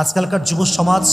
আজকালকার যুব সমাজ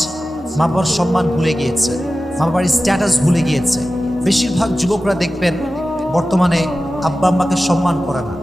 মা বাবার সম্মান ভুলে গিয়েছে, মা বাবার স্ট্যাটাস ভুলে গিয়েছে। বেশিরভাগ যুবকরা দেখবেন বর্তমানে আব্বা আম্মাকে সম্মান করে না,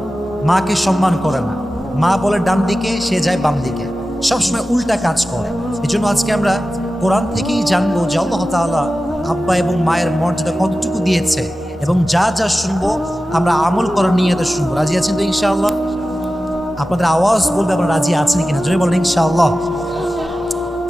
মাকে সম্মান করে না। মা বলে ডান দিকে, সে যায় বাম দিকে। সবসময় উল্টা কাজ করে। এই জন্য আজকে আমরা কোরআন থেকেই জানব যে আল্লাহ তাআলা আব্বা এবং মায়ের মর্যাদা কতটুকু দিয়েছে এবং যা যা শুনব আমরা আমল করার নিয়ে শুনব। রাজি আছেন তো ইনশাআল্লাহ? আপনাদের আওয়াজ বলবে আপনারা রাজি আছেন কিনা জোরে বলেন ইনশাআল্লাহ।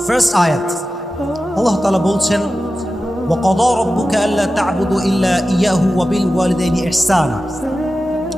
ফার্স্ট আয়াত আল্লাহ তাআলা বলছেন وقضى ربك ألا تعبدوا إلا إياه وبالوالدين إحسانا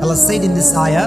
Allah said in this ayah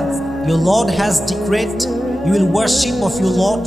your Lord has decreed you will worship of your Lord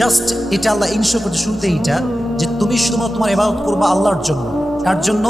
just এটা আল্লাহ ইনশো করতে শুনতে এটা যে তুমি শুধুমাত্র তোমার এবাদত করবা আল্লাহর জন্য তার জন্য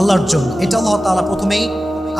আল্লাহর জন্য এটা আল্লাহ তাআলা প্রথমেই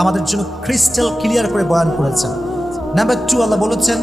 আমাদের জন্য ক্রিস্টাল ক্লিয়ার করে বয়ান করেছেন নাম্বার টু আল্লাহ বলেছেন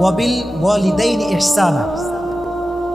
ওয়াবিল ওয়ালিদাইন ইহসানা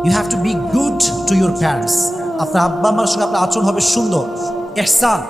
you have to be good to your parents আপনার আব্বা আম্মার সঙ্গে আপনার আচরণ হবে সুন্দর। এহসান।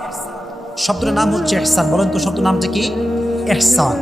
শব্দটার নাম হচ্ছে এহসান। বলেন তো শব্দ নামটা কি? এহসান।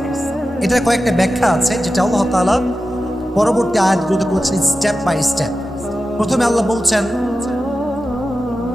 এটার কয়েকটা ব্যাখ্যা আছে, যেটা আল্লাহ তাআলা পরবর্তী আয়াতগুলোতে করেছেন স্টেপ বাই স্টেপ প্রথমে আল্লাহ বলছেন,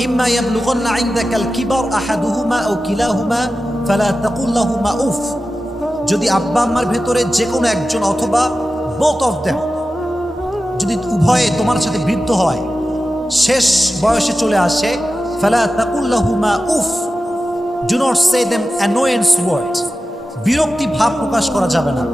ইম্মা ইয়াবলুগান্না ইনদাকাল কিবার আহাদুহুমা আও কিলাহুমা ফালা তাকুল লাহুমা উফ। যদি আব্বা আম্মার ভেতরে যে কোনো একজন অথবা বোথ অফ দেম যদি উভয়ে তোমার সাথে বৃদ্ধ হয়, শেষ বয়সে চলে আসে, ফালা তাকুল লাহুমা উফ do not say them annoyance word বিরক্তি ভাব প্রকাশ করা যাবে না,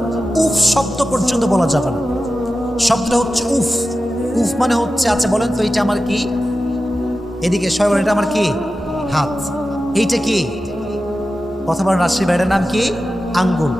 উফ শব্দ পর্যন্ত বলা যাবে না। শব্দটা হচ্ছে উফ উফ মানে হচ্ছে আচ্ছা বলেন তো এটা আমার কি? এদিকে সবাই এটা আমার কি? হাত। এইটা কি? কথা বলেন রাজশাহী বাইরের নাম কি? আঙ্গুল।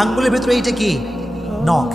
আঙ্গুলের ভেতরে এইটা কি? নখ।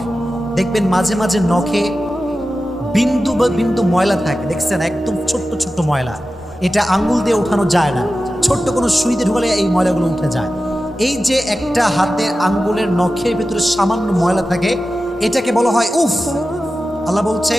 দেখবেন মাঝে মাঝে নখে বিন্দু বা বিন্দু ময়লা থাকে। দেখছেন? একদম ছোট্ট ছোট্ট ময়লা। এটা আঙ্গুল দিয়ে উঠানো যায় না। ছোট্ট কোনো সুই দিয়ে ঢুকালে এই ময়লাগুলো উঠে যায়। এই যে একটা হাতের আঙ্গুলের নখের ভিতরে সামান্য ময়লা থাকে, এটাকে বলা হয় উফ। আল্লাহ বলছে,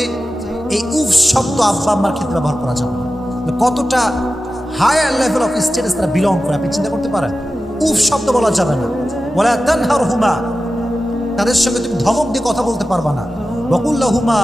এই উফ শব্দ আব্বা আম্মার ক্ষেত্রে ব্যবহার করা যাবে। কতটা হায়ার লেভেল অফ স্টেটাস তারা বিলং করে, আপনি চিন্তা করতে পারেন। উফ শব্দ বলা যাবে না। বলা হুমা তাদের সঙ্গে তুমি ধমক দিয়ে কথা বলতে পারবা না। বকুল্লাহুমা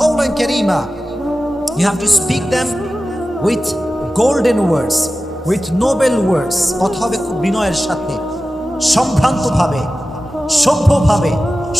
কৌলান ক্যারিমা you have to speak them with golden words with noble words কথা হবে খুব বিনয়ের সাথে। সম্ভ্রান্তভাবে, সভ্যভাবে,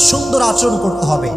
সুন্দর আচরণ করতে হবে।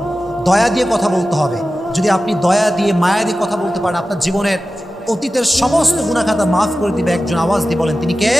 দয়া দিয়ে কথা বলতে হবে। যদি আপনি দয়া দিয়ে, মায়া দিয়ে কথা বলতে পারেন, আপনার জীবনের অতীতের সমস্ত গুণাখাতা মাফ করে দিবে একজন আওয়াজ দিয়ে বলেন, তিনি কে?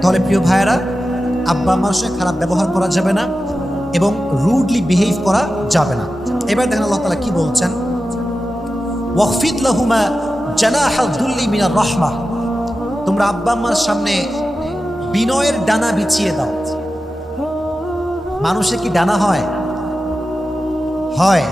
তাহলে প্রিয় ভাইয়েরা আব্বা আম্মার সঙ্গে খারাপ ব্যবহার করা যাবে না। এবং রুডলি বিহেভ করা যাবে না। এবার দেখেন আল্লাহ তালা কি বলছেন? ওয়াকফিদ লাহুমা জানাহা দুল্লি মিনার রহমা তোমরা আব্বা আম্মার সামনে বিনয়ের ডানা বিছিয়ে দাও। মানুষের কি ডানা হয়? হয়।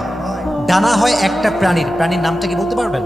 ডানা হয় একটা প্রাণীর। প্রাণীর নামটা কি বলতে পারবেন?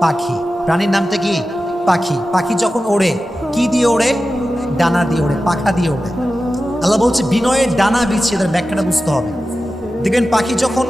পাখি। প্রাণীর নামটা কি? পাখি। পাখি যখন ওড়ে, কি দিয়ে ওড়ে? ডানা দিয়ে ওড়ে, পাখা দিয়ে ওড়ে। আল্লাহ বলছে, বিনয়ের ডানা বিছিয়ে তার ব্যাখ্যাটা বুঝতে হবে। দেখবেন পাখি যখন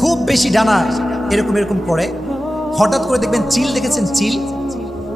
খুব বেশি ডানা এরকম এরকম করে, হঠাৎ করে দেখবেন চিল দেখেছেন? চিল।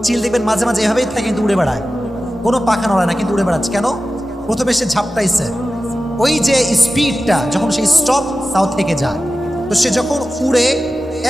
চিল দেখবেন মাঝে মাঝে এভাবেই থাকে, কিন্তু উড়ে বেড়ায়। কোনো পাখা নড়ায় না, কিন্তু উড়ে বেড়াচ্ছে। কেন? প্রথমে সে ঝাপটাইছে। ওই যে স্পিডটা, যখন সে স্টপ তাও থেকে যায়। তো সে যখন উড়ে,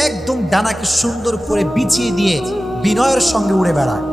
একদম ডানাকে সুন্দর করে বিছিয়ে দিয়ে বিনয়ের সঙ্গে উড়ে বেড়ায়।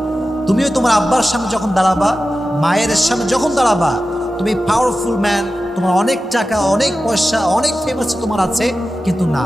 তুমিও তোমার আব্বার সামনে যখন দাঁড়াবা মায়ের সামনে যখন দাঁড়াবা, তুমি পাওয়ারফুল ম্যান তোমার অনেক টাকা, অনেক পয়সা, অনেক ফেমাস তোমার আছে, কিন্তু না।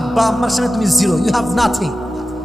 আব্বা আম্মার সামনে তুমি জিরো ইউ হ্যাভ নাথিং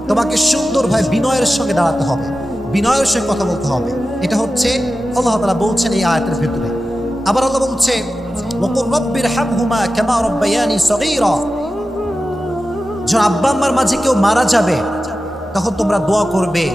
তোমাকে সুন্দরভাবে বিনয়ের সঙ্গে দাঁড়াতে হবে, বিনয়ের সঙ্গে কথা বলতে হবে। এটা হচ্ছে, আল্লাহ তাআলা বলছেন এই আয়াতের ভেতরে। আবার আল্লাহ বলছে ওকুর রব্বির হামহুমা কামা রব্বায়ানি সগীরা। যখন আব্বা আম্মার মাঝে কেউ মারা যাবে, তখন তোমরা দোয়া করবে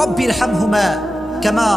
রব্বির হামহুমা কামা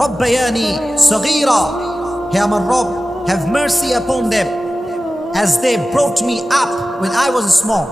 রব্বায়ানি সগীরা। হে আমার রব have mercy upon them as they brought me up when I was small.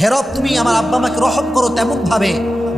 হে রব, তুমি আমার আব্বা আমাকে রহম করো তেমন ভাবে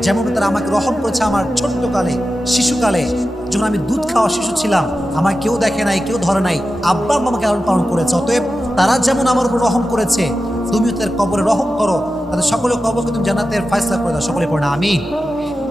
যেমন তারা আমাকে রহম করেছে আমার ছোট্ট কালে শিশুকালে। যখন আমি দুধ খাওয়া শিশু ছিলাম আমাকে কেউ দেখে নাই, কেউ ধরে নাই। আব্বা আম্মা আমাকে লালন পালন করেছে, অতএব তারা যেমন আমার উপর রহম করেছে, তুমিও তাদের কবরে রহম করো। তাদের সকলে কবরকে তুমি জান্নাতের ফায়সলা করে দাও, সকলে পড়ে না আমি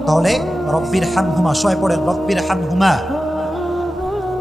তাহলে রব্বির হাম হুমা সবাই পড়েন, রব্বির হাম হুমা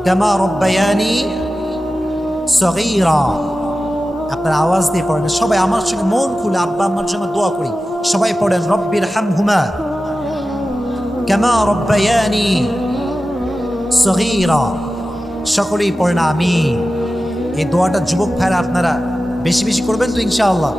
কামা রব্বায়ানি সগীরা। আপনার আওয়াজ দিয়ে পড়েন, সবাই আমার সঙ্গে মন খুলে আব্বা আম্মার জন্য দোয়া করি। সবাই পড়েন, রব্বির হাম হুমা কেমা রব্বায়ানি সগীরা। সকলেই পড়েন আমি এই দোয়াটা যুবক ভাইরা আপনারা বেশি বেশি করবেন তো ইনশাআল্লাহ।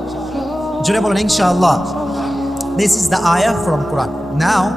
জোরে বলেন, ইনশাআল্লাহ। দিস ইজ দ্য আয়া from Quran now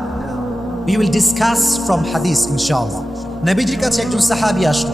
we will discuss from হাদিস ইনশাআল্লাহ নবীজির কাছে একজন সাহাবি আসলো।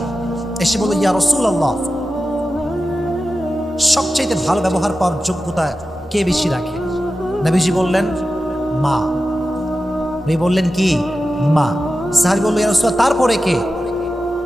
এসে বলল, ইয়া রসুল আল্লাহ সবচাইতে ভালো ব্যবহার পাওয়ার যোগ্যতা কে বেশি রাখে? নবীজি বললেন, মা। নবী বললেন, কি? মা। সাহাবি বলল, ইয়া রাসূলুল্লাহ, তারপরে কে?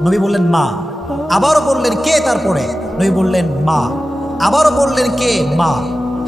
নবী বললেন, মা। আবারও বললেন, কে তারপরে? নবী বললেন, মা। আবারও বললেন, কে? মা।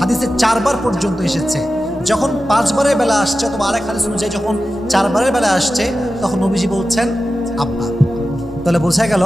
হাদিসে চারবার পর্যন্ত এসেছে। যখন পাঁচবারের বেলা আসছে, অথবা আরেক হাদিস অনুযায়ী যখন চারবারের বেলা আসছে, তখন নবীজি বলছেন আব্বা তাহলে বোঝা গেল,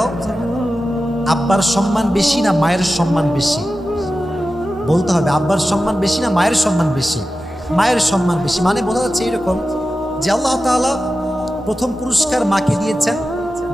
আব্বার সম্মান বেশি না মায়ের সম্মান বেশি? বলতে হবে, আব্বার সম্মান বেশি না মায়ের সম্মান বেশি? মায়ের সম্মান বেশি। মানে বোঝা যাচ্ছে এরকম যে আল্লাহ তাআলা প্রথম পুরস্কার মাকে দিয়েছেন,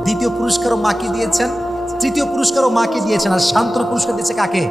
দ্বিতীয় পুরস্কারও মাকে দিয়েছেন, তৃতীয় পুরস্কারও মাকে দিয়েছেন, আর শান্তর পুরস্কার দিয়েছে কাকে?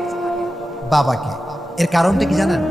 বাবাকে। এর কারণটা কি জানেন?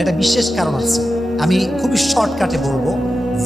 এটা বিশেষ কারণ আছে। আমি খুবই শর্টকাটে বলব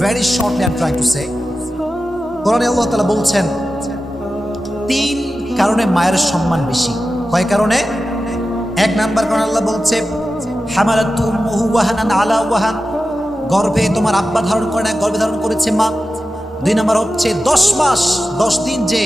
very shortly I try to say কোরআনে আল্লাহ তাআলা বলছেন, তিন কারণে মায়ের সম্মান বেশি। কয় কারণে? এক নাম্বার কারণ আল্লাহ বলছে, হামালাতু উম্মুহু ওয়াহানান আলা ওয়াহান। গর্ভে তোমার আব্বা ধারণ করে না গর্ভে ধারণ করেছে মা। দুই নাম্বার হচ্ছে, দশ মাস, দশ দিন যে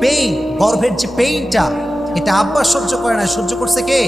পেইন গর্ভের যে পেইনটা এটা আব্বা সহ্য করে না সহ্য করছে কে?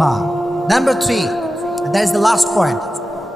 মা। Number three that is the last point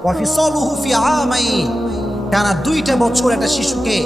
ওয়াফিসলুহু ফি আমাইন টানা দুইটা বছর একটা শিশুকে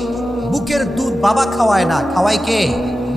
বুকের দুধ বাবা খাওয়ায় না, খাওয়ায় কে?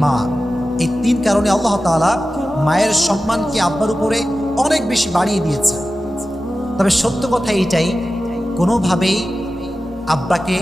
মা। এই তিন কারণে আল্লাহ তাআলা মায়ের সম্মানকে আব্বার উপরে অনেক বেশি বাড়িয়ে দিয়েছে তবে সত্য কথা এইটাই, কোনোভাবেই আব্বাকে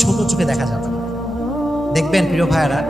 ছোট চোখে দেখা যাবে না। দেখবেন প্রিয় ভাইয়ারা,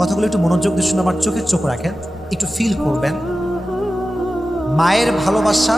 কথাগুলো একটু মনোযোগ দিয়ে শুনে আমার চোখে চোখ রাখেন, একটু ফিল করবেন। মায়ের ভালোবাসা,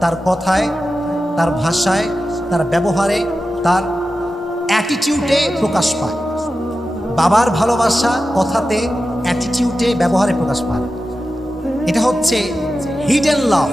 তার কথায়, তার ভাষায়, তার ব্যবহারে, তার অ্যাটিটিউডে প্রকাশ পায়। বাবার ভালোবাসা কথাতে অ্যাটিটিউডে ব্যবহারে প্রকাশ পায়। এটা হচ্ছে হিডেন লাভ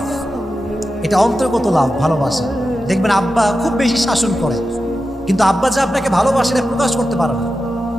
এটা অন্তর্গত লাভ ভালোবাসা। দেখবেন আব্বা খুব বেশি শাসন করে। কিন্তু আব্বা যা আপনাকে ভালোবাসে, এটা প্রকাশ করতে পারে না।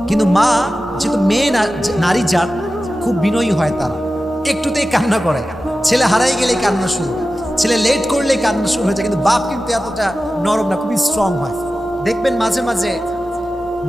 কিন্তু মা, যেহেতু মেয়ে নারী জাত, খুব বিনয়ী হয় তারা। একটুতেই কান্না করে। ছেলে হারাই গেলেই কান্না শুরু। ছেলে লেট করলেই কান্না শুরু হয়ে যায়, কিন্তু বাপ কিন্তু এতটা নরম না, খুবই স্ট্রং হয়। দেখবেন মাঝে মাঝে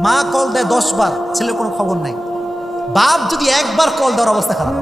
মা কল দেয় দশ বার ছেলের কোনো খবর নাই। বাপ যদি একবার কল দেওয়ার অবস্থা খারাপ।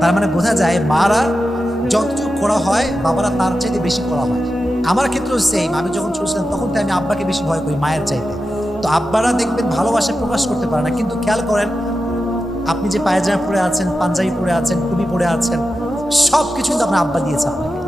তার মানে বোঝা যায় মারা যতটুকু করা হয়, বাবারা তার চাইতে বেশি করা হয়। আমার ক্ষেত্রেও সেম আমি যখন ছোট ছিলাম, তখন তো আমি আব্বাকে বেশি ভয় করি মায়ের চাইতে। তো আব্বারা দেখবেন ভালোবাসা প্রকাশ করতে পারে না, কিন্তু খেয়াল করেন, আপনি যে পায়জামা পরে আছেন, পাঞ্জাবি পরে আছেন, টুপি পরে আছেন সব কিছু কিন্তু আপনার আব্বা দিয়েছে আপনাকে।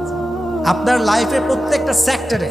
আপনার লাইফের প্রত্যেকটা সেক্টরে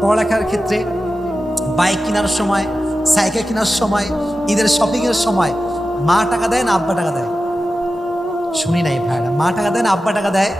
পড়ালেখার ক্ষেত্রে বাইক কেনার সময় সাইকেল কেনার সময়, ঈদের শপিংয়ের সময়, মা টাকা দেয় না আব্বা টাকা দেয়? শুনি নাই ভাইরা, মা টাকা দেয় না আব্বা টাকা দেয়?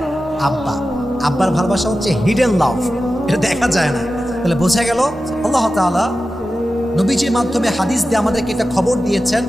আব্বা। আব্বার ভালোবাসা হচ্ছে হিডেন লাভ এটা দেখা যায় না। তাহলে বোঝা গেল, আল্লাহ তাআলা নবীজির মাধ্যমে হাদিস দিয়ে আমাদেরকে একটা খবর দিয়েছেন।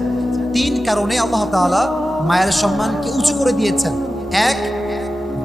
তিন কারণে আল্লাহ তাআলা মায়ের সম্মানকে উঁচু করে দিয়েছেন। এক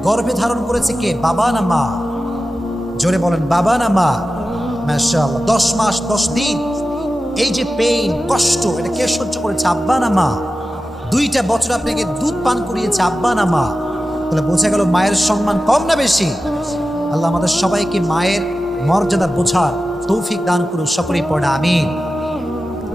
গর্ভে ধারণ করেছে কে? বাবা না মা? জোরে বলেন, বাবা না মা? মাশাআল্লাহ, দশ মাস, দশ দিন। এই যে পেইন কষ্ট, এটা কে সহ্য করেছে? আব্বা না মা? দুইটা বছর আপনাকে দুধ পান করিয়েছে, আব্বা না মা? তাহলে বোঝা গেল মায়ের সম্মান কম না বেশি? আল্লাহ আমাদের সবাইকে মায়ের মর্যাদা বোঝার তৌফিক দান করুন, সকলেই পড়া, আমিন।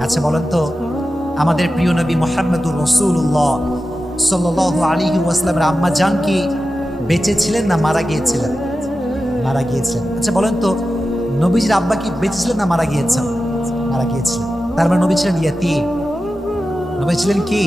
আচ্ছা বলেন তো, আমাদের প্রিয় নবী মোহাম্মদুর রসুল্লাহ সাল্লাহ আলী ওয়াসলামের আম্মা জান কি? বেঁচে ছিলেন না মারা গিয়েছিলেন? মারা গিয়েছিলেন। আচ্ছা বলেন তো, নবীজির আব্বা কি বেঁচে ছিলেন না মারা গিয়েছেন? মারা গিয়েছিলেন। তার মানে নবী ছিলেন ইয়াতিম নবী ছিলেন কি?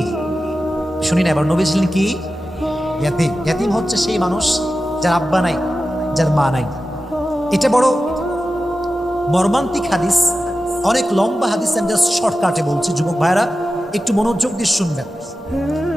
শুনি না, এবার নবী ছিলেন কি? ইয়াতিম। ইয়াতিম হচ্ছে সেই মানুষ যার আব্বা নাই, যার মা নাই। এটা বড় মর্মান্তিক হাদিস, অনেক লম্বা হাদিস, আমি জাস্ট শর্টকাটে বলছি। যুবক ভাইরা একটু মনোযোগ দিয়ে শুনবেন।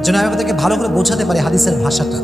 যেন আমি আপনাদেরকে ভালো করে বোঝাতে পারি হাদিসের ভাষাটা।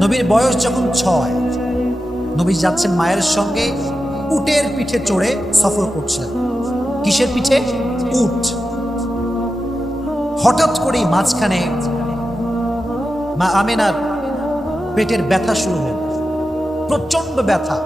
নবীর বয়স যখন ছয়, নবী যাচ্ছেন মায়ের সঙ্গে উটের পিঠে চড়ে সফর করছিলেন। কিসের পিঠে? উট। হঠাৎ করেই মাঝখানে মা আমেনার পেটের ব্যথা শুরু হলো। প্রচণ্ড ব্যথা।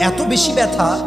এত বেশি ব্যথা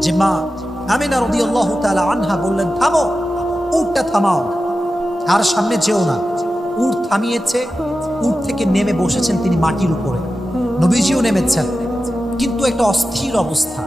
যে মা আমিনা রদি আল্লাহ তালা আনহা বললেন, থামো, উটটা থামাও। আর সামনে যেও না। উট থামিয়েছে, উট থেকে নেমে বসেছেন তিনি মাটির উপরে। নবীজিও নেমেছেন। কিন্তু একটা অস্থির অবস্থা।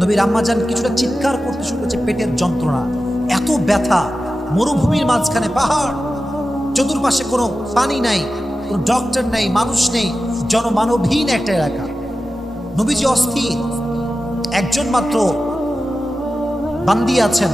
নবীর আম্মাজান কিছুটা চিৎকার করতে শুরু করেছে, পেটের যন্ত্রণা। এত ব্যথা, মরুভূমির মাঝখানে পাহাড়। চতুর্পাশে কোনো পানি নাই, কোনো ডক্টর নেই, মানুষ নেই, জনমানবহীন একটা এলাকা। নবীজি অস্থির। একজন মাত্র বান্দি আছেন,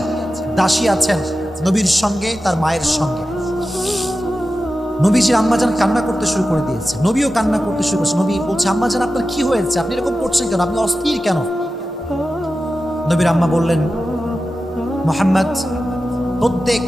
দাসী আছেন নবীর সঙ্গে, তার মায়ের সঙ্গে। নবীজির আম্মাজান কান্না করতে শুরু করে দিয়েছে। নবীও কান্না করতে শুরু করেছে। নবী বলছে, আম্মাজান, আপনার কি হয়েছে? আপনি এরকম করছেন কেন? আপনি অস্থির কেন? নবীর আম্মা বললেন, মোহাম্মদ, প্রত্যেক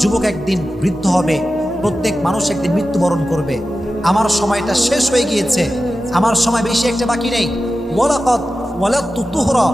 যুবক একদিন বৃদ্ধ হবে। প্রত্যেক মানুষ একদিন মৃত্যুবরণ করবে। আমার সময়টা শেষ হয়ে গিয়েছে। আমার সময় বেশি একটা বাকি নেই।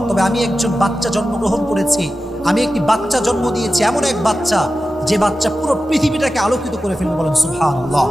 তবে আমি একজন বাচ্চা জন্মগ্রহণ করেছি। আমি একটি বাচ্চা জন্ম দিয়েছি, এমন এক বাচ্চা যে বাচ্চা পুরো পৃথিবীটাকে আলোকিত করে ফেলবে বলেন, সুবহানাল্লাহ।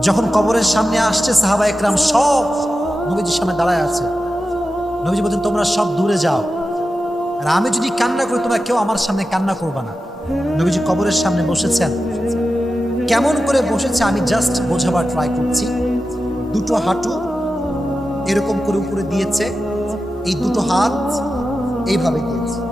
যখন কবরের সামনে আসছে, সাহাবা একরাম সব নবীজির সামনে দাঁড়ায় আছে। নবীজি বলছেন, তোমরা সব দূরে যাও। আর আমি যদি কান্না করি, তোমরা কেউ আমার সামনে কান্না করবে না। নবীজি কবরের সামনে বসেছেন। কেমন করে বসেছে, আমি জাস্ট বোঝাবার ট্রাই করছি। দুটো হাঁটু এরকম করে উপরে দিয়েছে, এই দুটো হাত এইভাবে দিয়েছে।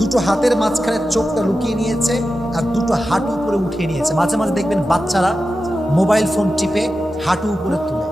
দুটো হাতের মাঝখানে চোখটা লুকিয়ে নিয়েছে আর দুটো হাঁটু উপরে উঠিয়ে নিয়েছে। মাঝে মাঝে দেখবেন বাচ্চারা মোবাইল ফোন টিপে হাঁটু উপরে তুলে।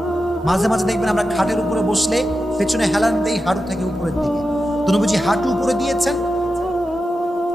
মাঝে মাঝে দেখবেন আমরা খাটের উপরে বসলে পেছনে হেলান দেই হাঁটু থেকে উপরের দিকে। তো নবীজি হাঁটু উপরে দিয়েছেন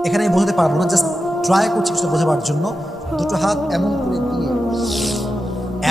এখানে বোঝাতে পারব না জাস্ট ট্রাই করছি কিছু বোঝাবার জন্য। দুটো হাত এমন করে দিয়ে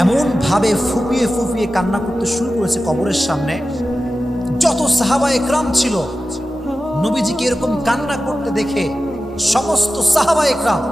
এমন ভাবে ফুপিয়ে ফুপিয়ে কান্না করতে শুরু করেছে কবরের সামনে। যত সাহাবা একরাম ছিল নবীজিকে এরকম কান্না করতে দেখে সমস্ত সাহাবা একরাম,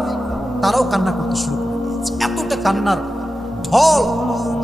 তারাও কান্না করতে শুরু করে দিয়েছে। এতটা কান্নার ঢল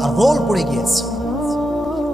আর রোল পড়ে গিয়েছে।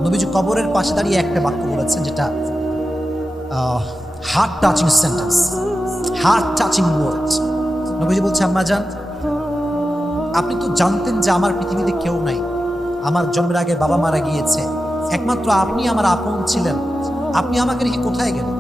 নবীজি কবরের পাশে দাঁড়িয়ে একটা বাক্য বলেছেন, যেটা heart touching sentence heart touching word নবীজি বলছে, আম্মা যান আপনি তো জানতেন যে আমার পৃথিবীতে কেউ নাই। আমার জন্মের আগে বাবা মারা গিয়েছে। একমাত্র আপনি আমার আপন ছিলেন। আপনি আমাকে রেখে কোথায় গেলেন?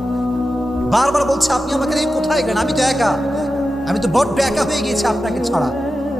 বারবার বলছে, আপনি আমাকে রেখে কোথায় গেলেন? আমি তো একা। আমি তো বড্ড একা হয়ে গিয়েছি আপনাকে ছাড়া।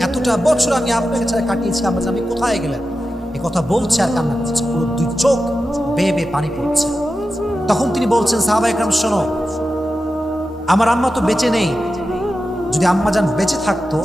এতটা বছর আমি আপনাকে ছাড়া কাটিয়েছি আমার আমি কোথায় গেলেন? এ কথা বলছে আর কান্না করছে। পুরো দুই চোখ বেয়ে বেয়ে পানি পড়ছে। তখন তিনি বলছেন, সাহাবা একরাম, শোনো, আমার আম্মা তো বেঁচে নেই। যদি আম্মা যান বেঁচে থাকতো,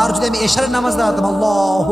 আর যদি আমি এশারের নামাজ দাঁড়াতাম, আল্লাহু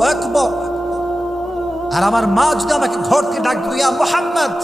আর আমার মা যদি আমাকে ঘর থেকে ডাক দিত, ইয়া মোহাম্মদ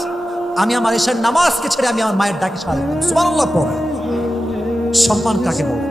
আমি আমার এশার নামাজকে ছেড়ে আমি আমার মায়ের ডাকে সারা সম্মান কাকে বলে?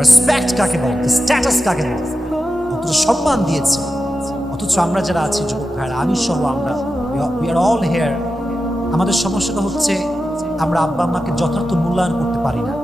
রেসপেক্ট কাকে বলে? স্ট্যাটাস কাকে বলে? অথচ সম্মান দিয়েছে। অথচ আমরা যারা আছি, যুবক ভাইরা আমি সহ আমরা উই আর অল হেয়ার আমাদের সমস্যাটা হচ্ছে আমরা আব্বা আম্মাকে যথার্থ মূল্যায়ন করতে পারি না।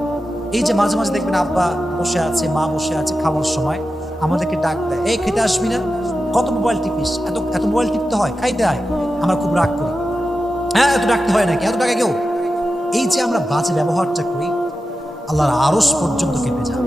এই যে মাঝে মাঝে দেখবেন আব্বা বসে আছে, মা বসে আছে খাওয়ার সময়, আমাদেরকে ডাক দেয়, এই খেতে আসবি না? কত মোবাইল টিপিস? এত এত মোবাইল টিপতে হয়, খাইতে হয়। আমরা খুব রাগ করি। হ্যাঁ এত ডাকতে হয় নাকি? এত টাকা কেউ? এই যে আমরা বাজে ব্যবহারটা করি, আল্লাহর আরস পর্যন্ত কেঁপে যায়।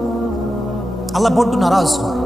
আল্লাহ বড্ড নারাজ হয়।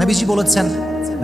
নবীজি বলেছেন,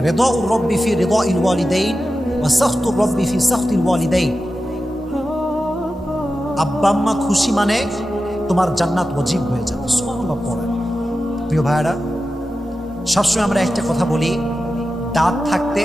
রেদ রব্বি ফি রেদ ইল ওয়ালিদাইন ওয়া সাখতুর রব্বি ফি সাখতিল ওয়ালিদাইন। আব্বা আম্মা খুশি মানে তোমার জান্নাত ওয়াজিব হয়ে যাবে। সুবহানাল্লাহ পড়ে প্রিয় ভাইরা সবসময় আমরা একটা কথা বলি, দাঁত থাকতে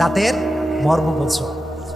দাঁতের মর্ম বোঝো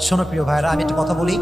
শোনো প্রিয় ভাইরা আমি একটা কথা বলি।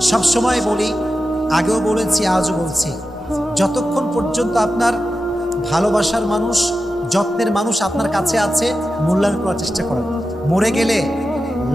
সবসময় বলি, আগেও বলেছি, আজও বলছি, যতক্ষণ পর্যন্ত আপনার ভালোবাসার মানুষ, যত্নের মানুষ আপনার কাছে আছে, মূল্যায়ন করার চেষ্টা করেন। মরে গেলে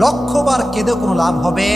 লক্ষবার কেঁদেও কোনো লাভ হবে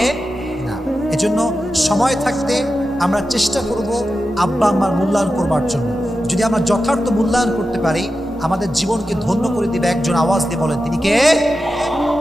না। এজন্য সময় থাকতে আমরা চেষ্টা করব আব্বা আম্মার মূল্যায়ন করবার জন্য। যদি আমরা যথার্থ মূল্যায়ন করতে পারি, আমাদের জীবনকে ধন্য করে দিবে একজন আওয়াজ দিয়ে বলেন, তিনি কে?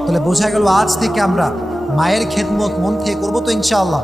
তাহলে বোঝা গেল আজ থেকে আমরা মায়ের খেদমত মন থেকে করব তো ইনশাআল্লাহ।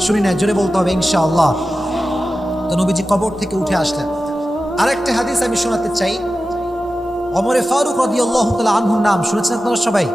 শুনি না, জোরে বলতে হবে ইনশাআল্লাহ। তো নবীজি কবর থেকে উঠে আসলেন। আরেকটা হাদিস আমি শোনাতে চাই। অমরে ফারুক রাদিয়াল্লাহু তাআলা আনহুর নাম শুনেছেন আপনারা সবাই?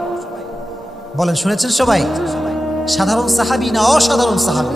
বলেন, শুনেছেন সবাই? সাধারণ সাহাবী না অসাধারণ সাহাবী?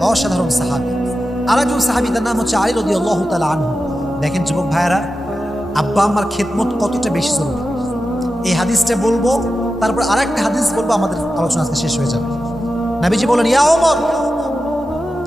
অসাধারণ সাহাবী। আরেকজন সাহাবী, তার নাম হচ্ছে আলী রাদিয়াল্লাহু তাআলা আনহু। দেখেন যুবক ভাইয়েরা, আব্বা আম্মার খেদমত কতটা বেশি জরুরি। এই হাদিসটা বলব, তারপর আর একটা হাদিস বলব, আমাদের আলোচনা আজকে শেষ হয়ে যাবে। নাবিজি বলেন, ইয়া ওমর,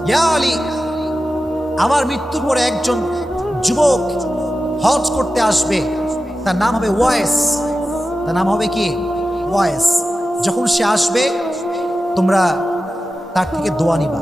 ইয়া আলী, আমার মৃত্যুর পরে একজন যুবক হজ করতে আসবে। তার নাম হবে ওয়েস তার নাম হবে কি? ওয়েস যখন সে আসবে, তোমরা তার থেকে দোয়া নিবা।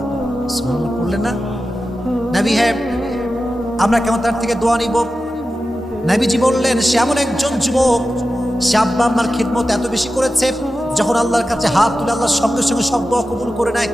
পড়লেন না? নাবি হ্যাঁ আমরা কেমন তার থেকে দোয়া নিব? নাবিজি বললেন, সে এমন একজন যুবক সে আব্বা আম্মার খিদমত এত বেশি করেছে, যখন আল্লাহর কাছে হাত তুলে আল্লাহর সঙ্গে সঙ্গে সব দোয়া কবুল করে নেয়,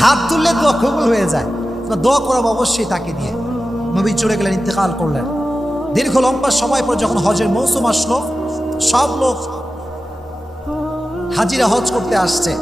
হাত তুললে দোয়া কবুল হয়ে যায়। দোয়া করাবো অবশ্যই তাকে দিয়ে নবী চলে গেলেন, ইন্তেকাল করলেন। দীর্ঘ লম্বা সময় পর যখন হজের মৌসুম আসলো, সব লোক হাজিরা হজ করতে আসছে।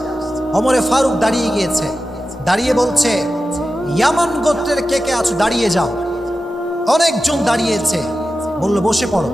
অমরে ফারুক দাঁড়িয়ে গিয়েছে। দাঁড়িয়ে বলছে, ইয়ামান গোত্রের কে কে আছো? দাঁড়িয়ে যাও। অনেকজন দাঁড়িয়েছে। বলল, বসে পড়ো।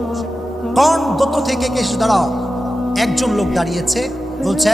কোন গোত্র থেকে কে এসে দাঁড়াও? একজন লোক দাঁড়িয়েছে, বলছে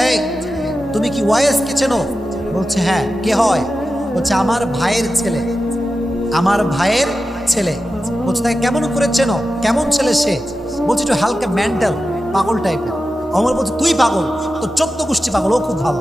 তুমি কি ওয়াইস কে চেনো? বলছে হ্যাঁ কে হয়? বলছে, আমার ভাইয়ের ছেলে। আমার ভাইয়ের ছেলে? বলছে, তাকে কেমন করে চেনো? কেমন ছেলে সে? বলছে, একটু হালকা মেন্টাল পাগল টাইপের অমর বলছে, তুই পাগল তো চোদ্দ গোষ্ঠী পাগল, ও খুব ভালো।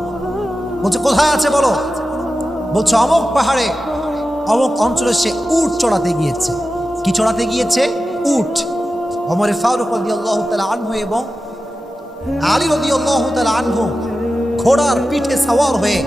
বলছে, কোথায় আছে বলো? বলছে, অমক পাহাড়ে। অমক অঞ্চলে সে উট চড়াতে গিয়েছে। কি চড়াতে গিয়েছে? উট। অমরে ফারুক রদি আল্লাহ তালা আনহু এবং আলী রদি আল্লাহ তালা আনহু ঘোড়ার পিঠে সাওয়ার হয়ে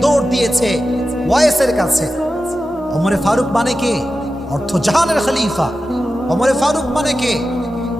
দৌড় দিয়েছে ওয়েসের কাছে। অমরে ফারুক মানে কে? অর্থ জাহানের খলিফা। অমরে ফারুক মানে কে?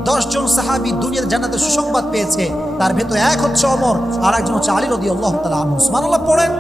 দশজন সাহাবি দুনিয়ার জানাতে সুসংবাদ পেয়েছে। তার ভেতরে এক হচ্ছে অমর আর একজন হচ্ছে আলী রদি আল্লাহ তালা আনহু। সুবহানাল্লাহ, পড়েন।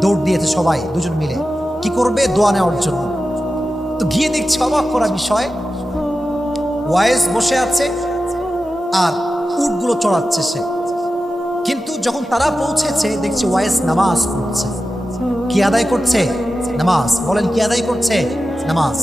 দৌড় দিয়েছে সবাই দুজন মিলে। কি করবে? দোয়া নেওয়ার জন্য। তো গিয়ে দেখছে অবাক করা বিষয় ওয়াইস বসে আছে আর উটগুলো চড়াচ্ছে সে। কিন্তু যখন তারা পৌঁছেছে, দেখছে ওয়াইস নামাজ পড়ছে। কি আদায় করছে? নামাজ। বলেন, কি আদায় করছে? নামাজ।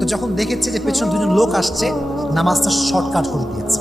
তো যখন দেখেছে যে পেছন দুজন লোক আসছে, নামাজটা শর্টকাট করে দিয়েছে।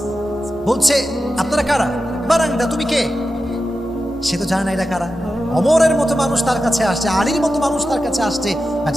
বলছে, আপনারা কারা? বারাংদা তুমি কে? সে তো জানে না এটা কারা। অমরের মতো মানুষ তার কাছে আসছে, আলীর মতো মানুষ তার কাছে আসছে।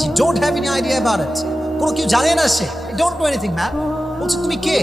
He don't have any idea about it কোনো কেউ জানে না সে। ডোন্ট নো এনিথিং ম্যান বলছে, তুমি কে?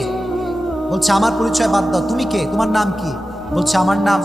বলছে, আমার পরিচয় বাদ দাও। তুমি কে? তোমার নাম কি? বলছে, আমার নাম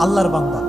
আল্লাহর বান্দা।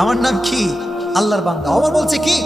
আমার নাম কি? আল্লাহর বান্দা। অমর বলছে, কি?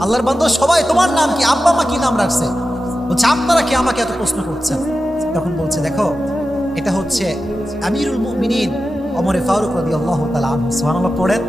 আল্লাহর বান্দা, সবাই তোমার নাম কি? আব্বা মা কি নাম রাখছে? বলছে, আপনারা কি? আমাকে এত প্রশ্ন করছেন। তখন বলছে, দেখো, এটা হচ্ছে আমিরুল মুমিনিন অমরে ফারুক রাদি আল্লাহ তালা সুবহানাল্লাহ পড়েন।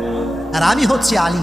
আর আমি হচ্ছে আলী।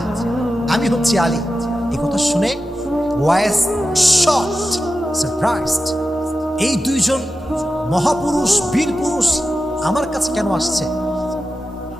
আমি হচ্ছে আলী। এই কথা শুনে ওয়াইস শকড সারপ্রাইজড এই দুইজন মহাপুরুষ বীর পুরুষ আমার কাছে কেন আসছে?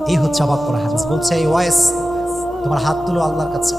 এই হচ্ছে অবাক করা হাদিস। বলছে এই ওয়াইস তোমার হাত তুলো আল্লাহর কাছে।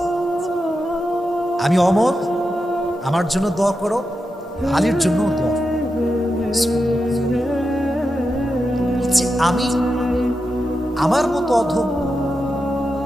আমি অমর আমার জন্য দোয়া করো আলীর জন্য দোয়া। বলছে, আমি আমার মতো অধম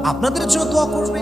আপনাদের জন্য দোয়া করবে?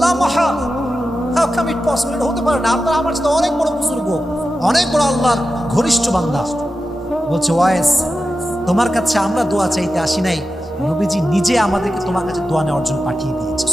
লা মাহা হাউ কাম ইট পসিবল এটা হতে পারে না। আপনারা আমার সাথে অনেক বড় বুজুর্গ, অনেক বড় আল্লাহর ঘনিষ্ঠ বান্দা। বলছে, ওয়াইস, তোমার কাছে আমরা দোয়া চাইতে আসি নাই। নবীজি নিজে আমাদেরকে তোমার কাছে দোয়া নেওয়ার জন্য পাঠিয়ে দিয়েছে।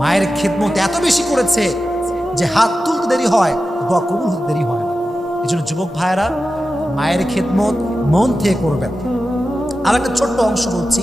মায়ের খেদমত এত বেশি করেছে যে হাত তুলতে দেরি হয়, দোয়া কবুল হতে দেরি হয় এই জন্য যুবক ভাইয়েরা, মায়ের খেদমত মন থেকে করবেন। আর একটা ছোট্ট অংশ বলছি।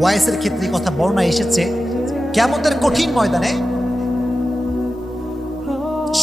ওয়াইসের ক্ষেত্রে কথা বর্ণনা এসেছে, কেমতের কঠিন ময়দানে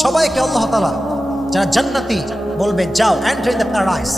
সবাইকে আল্লাহ তালা যারা জান্নাতি বলবে, যাও enter the paradise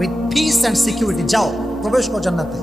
with peace and security যাও, প্রবেশ করো জান্নাতে।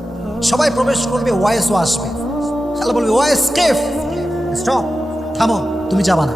সবাই প্রবেশ করবে ওয়াইসও আসবে। আল্লাহ বলবে ওয়াইস কেফ স্টপ থামো, তুমি যাবা না।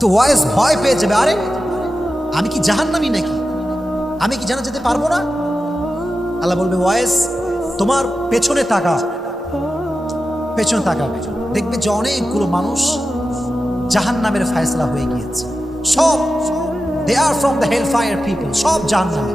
তো ওয়াইস ভয় পেয়ে যাবে, আরে, আমি কি জাহান্নামি নাকি? আমি কি জানা যেতে পারব না? আল্লাহ বলবে ওয়াইস তোমার পেছনে তাকা পেছনে তাকাবে দেখবে যে অনেকগুলো মানুষ জাহান নামের ফায়সলা হয়ে গিয়েছে। সব they are from the hell fire people সব জাহান নামে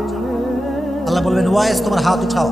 আল্লাহ বলবেন ওয়াইস তোমার হাত উঠাও।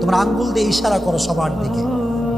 তোমার আঙ্গুল দিয়ে ইশারা করো সবার দিকে।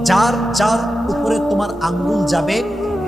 যার যার উপরে তোমার আঙ্গুল যাবে,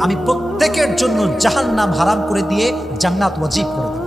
আমি প্রত্যেকের জন্য জাহান নাম হারাম করে দিয়ে জান্নাত ওয়াজিব করে দেব।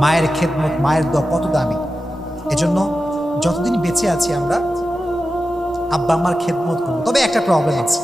মায়ের খেদমত, মায়ের দোয়া কত দামি। এজন্য যতদিন বেঁচে আছি আমরা আব্বা আমার খেদমত করব। তবে একটা প্রবলেম আছে।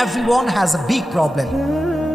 Everyone has a big problem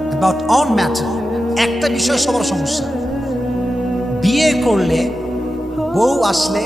about on matter একটা বিষয় সবার সমস্যা। বিয়ে করলে বউ আসলে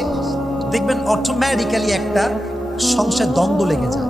দেখবেন অটোমেটিক্যালি একটা সংসার দ্বন্দ্ব লেগে যায়।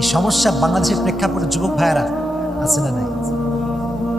এই সমস্যা বাংলাদেশের প্রেক্ষাপটে যুবক ভাইয়েরা, আছে না নাই?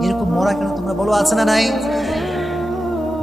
এরকম মরা কেন তোমরা বলো, আছে না নাই?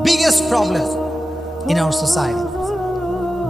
Biggest problem in our society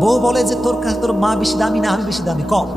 বউ বলে যে তোর কাছে তোর মা বেশি দামি না, আমি বেশি দামি, কম।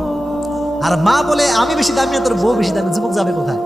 আর মা বলে আমি বেশি দামি না তোর বউ বেশি দামি যুবক যাবে কোথায়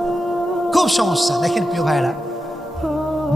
খুব সমস্যা দেখেন প্রিয় ভাইরা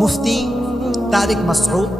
Mufti Tariq Masood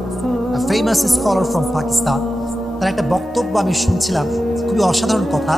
famous scholar from Pakistan তার একটা বক্তব্য আমি শুনছিলাম খুবই অসাধারণ কথা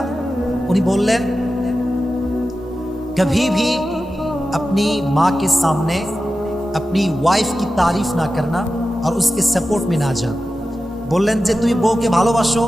উনি বললেন कभी भी अपनी माँ के सामने अपनी वाइफ की तारीफ ना करना और उसके सपोर्ट में ना जाना বললেন যে তুমি বউকে ভালোবাসো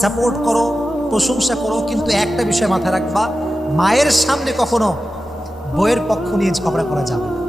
সাপোর্ট করো প্রশংসা করো, কিন্তু একটা বিষয় মাথায় রাখবা, মায়ের সামনে কখনো বইয়ের পক্ষ নিয়ে ঝগড়া করা যাবে না।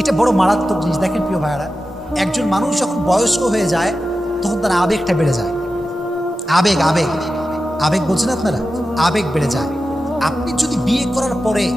এটা বড় মারাত্মক জিনিস। দেখেন প্রিয় ভাইয়ারা, একজন মানুষ যখন বয়স্ক হয়ে যায়, তখন তার আবেগটা বেড়ে যায়। আবেগ আবেগ। আবেগ বলছেন আপনারা? আবেগ বেড়ে যায়। আপনি যদি বিয়ে করার পরে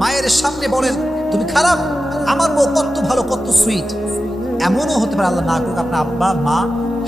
মায়ের সামনে বলেন, তুমি খারাপ, আমার বউ কত ভালো, কত সুইট এমনও হতে পারে, আল্লাহ না করুক, আপনার আব্বা, মা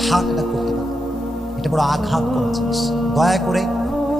হাত এটা করতে পারে এটা বড় আঘাত করা জিনিস। দয়া করে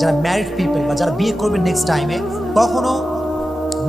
যারা ম্যারিড পিপল বা যারা বিয়ে করবেন নেক্সট টাইমে কখনো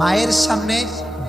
মায়ের সামনে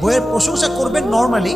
বইয়ের প্রশংসা করবেন নর্মালি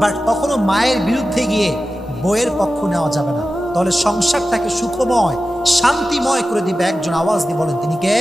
বাট কখনো মায়ের বিরুদ্ধে গিয়ে বইয়ের পক্ষ নেওয়া যাবে না। তাহলে সংসারটাকে সুখময়, শান্তিময় করে দিবে একজন আওয়াজ দিয়ে বলেন, তিনি কে?